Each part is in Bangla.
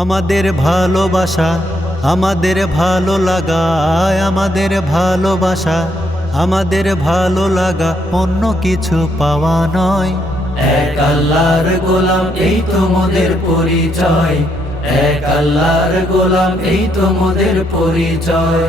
আমাদের ভালোবাসা, আমাদের ভালো লাগায় আমাদের ভালোবাসা, আমাদের ভালো লাগা, অন্য কিছু পাওয়া নয়। এক আল্লাহর গোলাম, এই তোমাদের পরিচয়। এক আল্লাহর গোলাম, এই তোমাদের পরিচয়।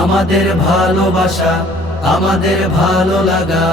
আমাদের ভালোবাসা, আমাদের ভালো লাগা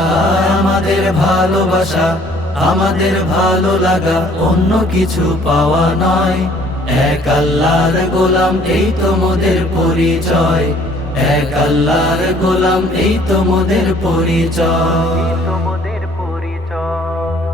আমাদের ভালোবাসা, আমাদের ভালো লাগা, অন্য কিছু পাওয়া নয়। এক আল্লাহর গোলাম এই তো মোদের পরিচয়। এক আল্লাহর গোলাম এই তো মোদের পরিচয়।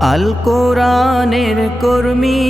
আল কোরআনের কর্মী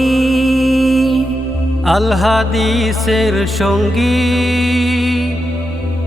আল হাদিসের সঙ্গী।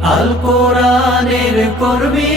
আল কোরআনের কর্মী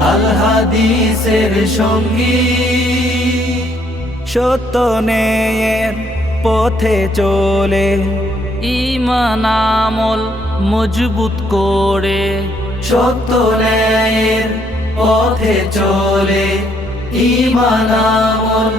আল হাদিসের সঙ্গী। সত্য ন্যায়ের পথে চলে। ইমান আমল মজবুত করে। সত্য ন্যায়ের পথে চলে। ইমান আমল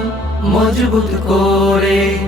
মজবুত করে।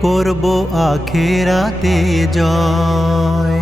করব আখেরাতে জয়।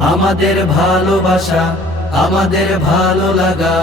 আমাদের ভালোবাসা আমাদের ভালো লাগা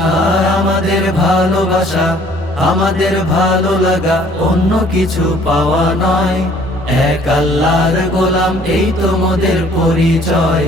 আমাদের ভালোবাসা আমাদের ভালো লাগা অন্য কিছু পাওয়া নয়। এক আল্লাহর গোলাম, এই তোমাদের পরিচয়।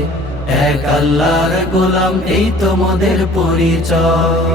এক আল্লাহর গোলাম, এই তো মোদের পরিচয়।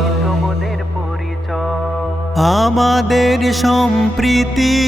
আমাদের সম্প্রীতি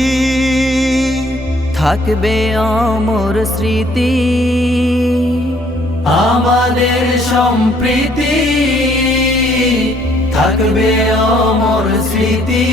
থাকবে অমর স্মৃতি। আমাদের সম্প্রীতি থাকবে অমর স্মৃতি।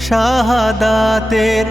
শাহাদাতের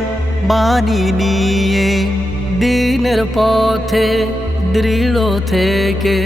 বাণী নিয়ে দিনের পথে দৃঢ় থেকে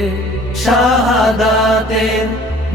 শাহাদাতের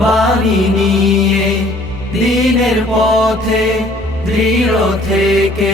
বাণী নিয়ে দিনের পথে দৃঢ় থেকে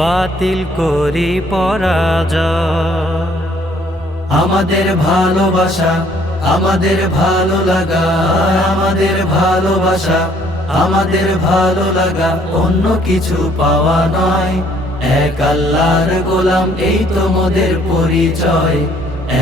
বাতিল করি পরাজয়। আমাদের ভালোবাসা, আমাদের ভালো লাগা, আমাদের ভালোবাসা, আমাদের ভালো লাগা অন্য কিছু পাওয়া নয়। এক আল্লাহর গোলাম এই তো মোদের পরিচয়।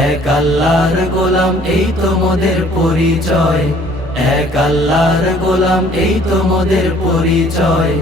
এক আল্লাহর গোলাম এই তো মোদের পরিচয়। এক আল্লাহর গোলাম এই তো মোদের পরিচয়।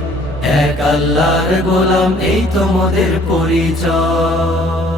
এক আল্লাহর গোলাম এই তো মোদের পরিচয়।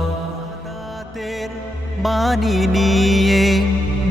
বাণী নিয়ে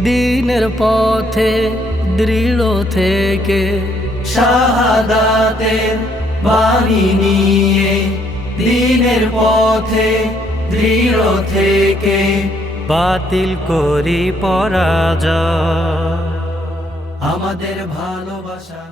দিনের পথে দৃঢ় থেকে শাহাদাতের বাণী নিয়ে দিনের পথে দৃঢ় থেকে বাতিল করি পরাজয়। আমাদের ভালোবাসা